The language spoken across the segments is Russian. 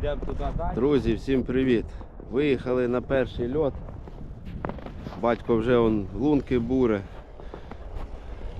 Ідемо туди далі. Друзі, всім привіт! Виїхали на перший льот. Батько вже он лунки буре.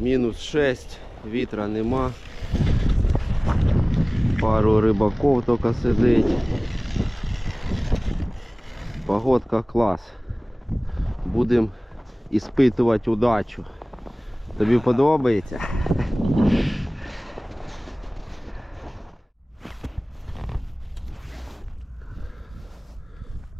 Мінус 6, вітра нема. Пару рибаков тільки сидить. Погодка клас. Будемо іспитувати удачу. Тобі подобається?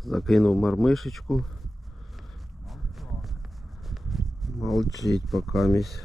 Закинув мармишечку. Молчить пока місь.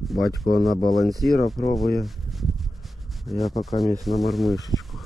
Батько на балансіра пробує. Я пока місь на мармишечку.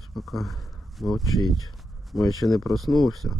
Щось Пока мовчить. Може ще не проснувся.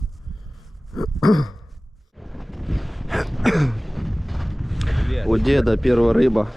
У деда перша риба.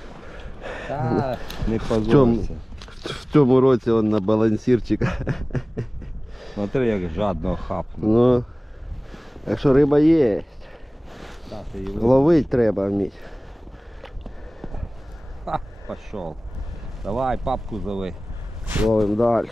Та, не чому? позорься. В цьому році он на балансірчик. Смотри, як жадно хапнув. Ну, якщо риба є, Та, ти її ловить треба вміти. Ха, пішов. Давай, папку зови. Ловим далі.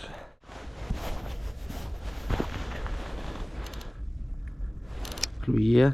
Клює.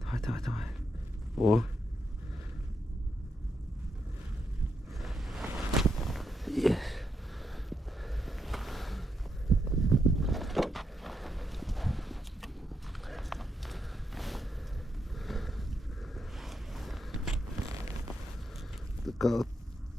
Давай, давай, давай. О. Така от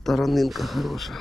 таранинка хороша.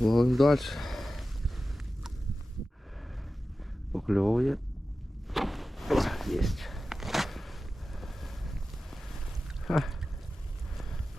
Ловим далі. Покльовує.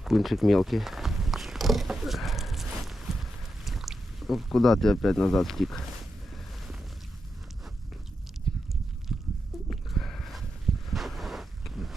Кунчик мелкий. Ну, Куда ты опять назад стик?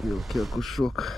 Мелкий окушок.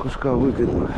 Окушка выкинул.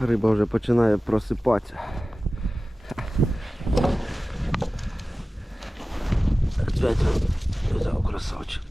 Риба вже починає просипатися. Опять взяв красавчик.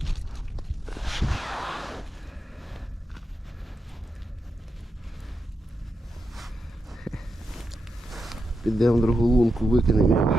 Підемо в другу лунку, викинемо його.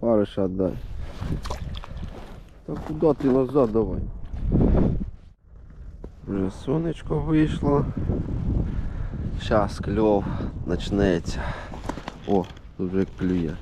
Париша отдай. Та куди ти назад давай? Вже сонечко вийшло. Зараз кльов почнеться. О, тут вже клює.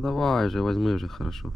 Давай же, возьми вже хорошо.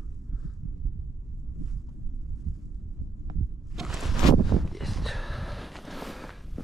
Єсть.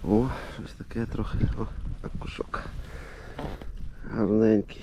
О, щось таке трохи. О, так кушок. Гарненький.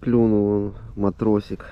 Клюнув он матросик.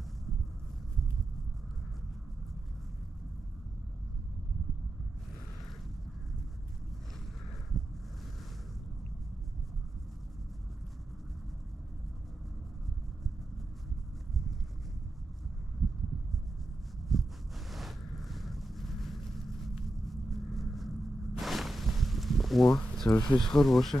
О, це вже щось хороше.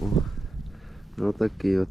О, отакий от.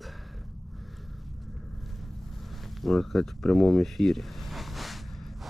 Можна сказати, в прямому ефірі.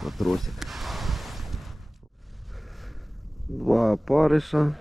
Матросик. Два опариша.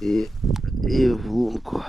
І, і в лунку.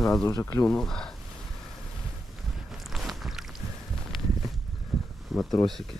Сразу уже клюнул. Матросики.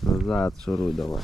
Назад шуруй давай.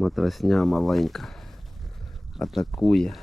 Матросня маленька. Атакує.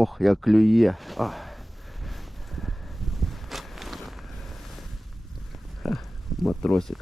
Ох, як клює. А. Ха, Матросик.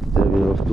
Де він його в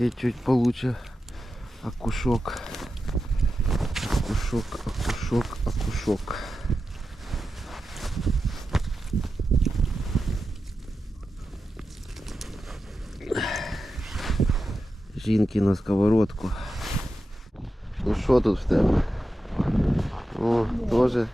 такий чуть получше. Акушок. Акушок, акушок, акушок. Жінки на сковородку. Ну що тут в тебе? О, теж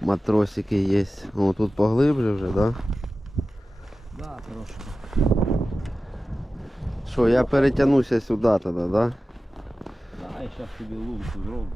матросики є. О, тут поглибже вже, да? Да, трошки. Що, я перетягнуся сюди тоді, да? Да, я зараз тобі лунку зроблю.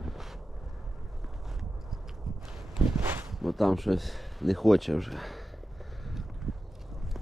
Бо там щось не хоче вже.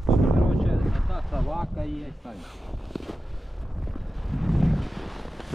Тут, короче, та собака є, Сань.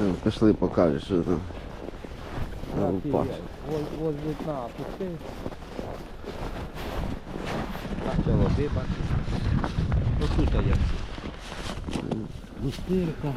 Е, Пішли покажеш, що там. На Так, і лупаш. є. Ось, ось вікна опусти. Наче води, бачиш. Ось тут є. Густирка.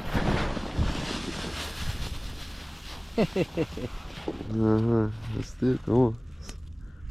Ага, стирка. О.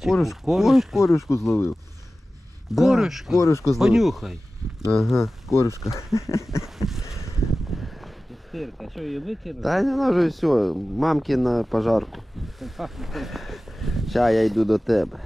Чи Корюш, корюшка? Ой, корюшку зловив. Корюшка? Корюшку зловив. Понюхай. Ага, корюшка. Густирка, що її викинути? Та вона вже все, мамки на пожарку. Ща я йду до тебе.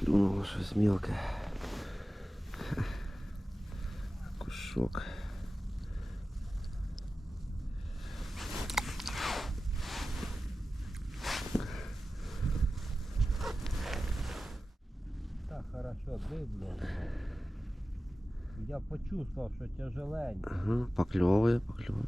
Клюнуло щось мілке. мішок. Так, хорошо, дивно. Я почувствовал, что тяжеленько. Ага, поклевые, поклевые.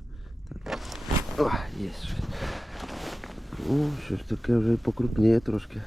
О, есть щось. О, щось таке вже і покрупніє трошки.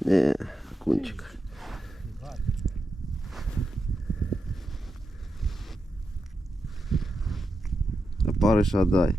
Не, окунчик. Опариша дай.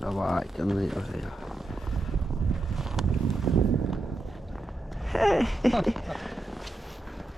Давай, тяни вже його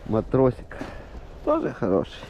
Матросик. Тоже хороший.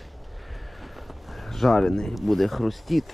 Жарений буде хрустіти.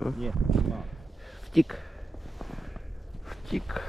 Ні, нема. Втік. Втік.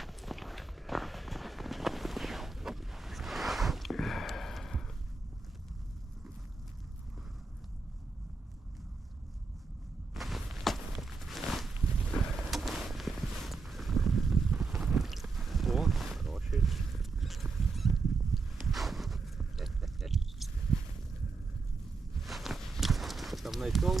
Що там знайшов?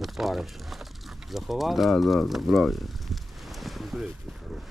Опариш. Заховав? Да, да, забрав я. Смотри, який хороший.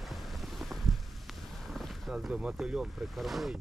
Зараз би мотильом прикормить.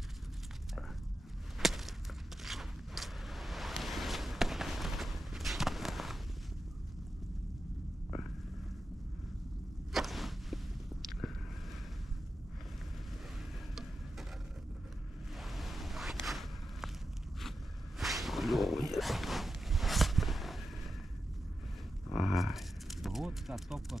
Водка тільки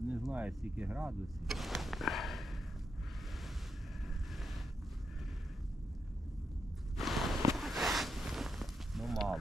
не знаю скільки градусів. Ну мало.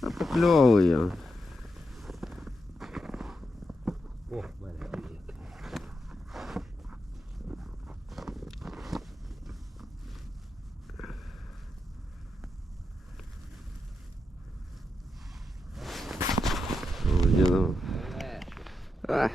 А покльовує.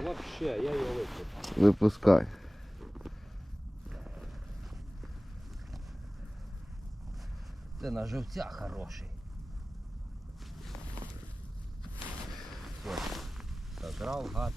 Вообще, я його випустив. випускай. Це на живця хороший. Все, сожрав гад.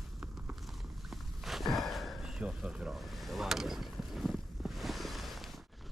Все сожрав. Давай, я.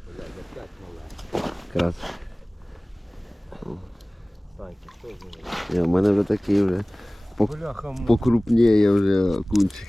Блядь, опять мале. Якраз. Саньки, що з ним? У мене вже такий вже Пок- Бляха, му- покрупніє вже окунчик.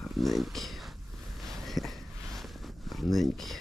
Гарненький. Гарненький.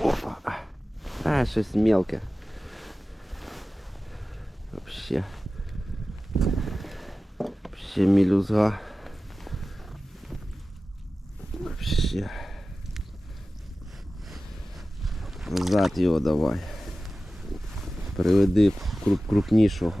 Опа. А, щось мелке. Вообще. Вообще мелюзга. Вообще. Назад його давай. Приведи круп, крупнішого.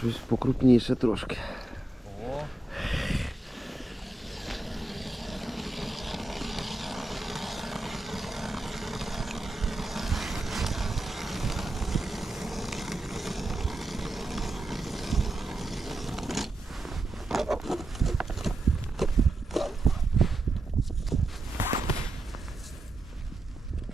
Щось покрупніше трошки. О.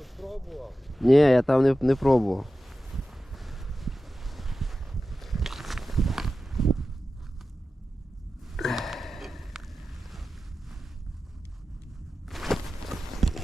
Ти спробував? Ні, я там не, не пробував.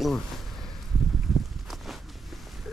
Ну,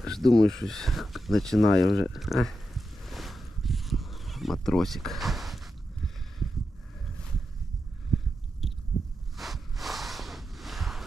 ж думаю, щось починає вже. А? Матросик.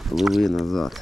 Пливи назад.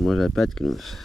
Сейчас може опять клюнешь.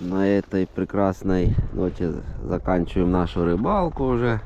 На этой прекрасной ноте заканчиваем нашу рыбалку уже.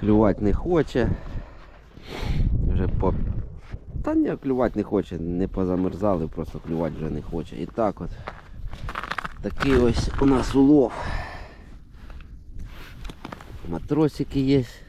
Клювати не хоче. Вже по... Та ні, клювати не хоче, не позамерзали, просто клювати вже не хоче. І так от. Такий ось у нас улов. Матросики есть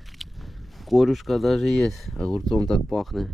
Корюшка даже есть. Огурцом так пахнет.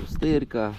Пустирка.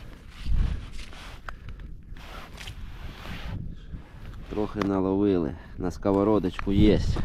Трохи наловили. На сковородочку есть.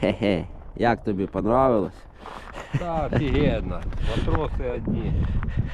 Хе-хе. Як тобі понравилось? Та офігенно. Матроси одні.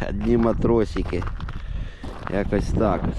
Одні матросики. Якось так от.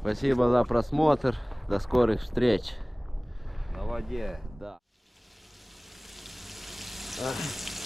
Спасибо за просмотр. До скорых встреч. На воді. Да. Ах,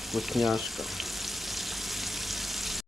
вкусняшка.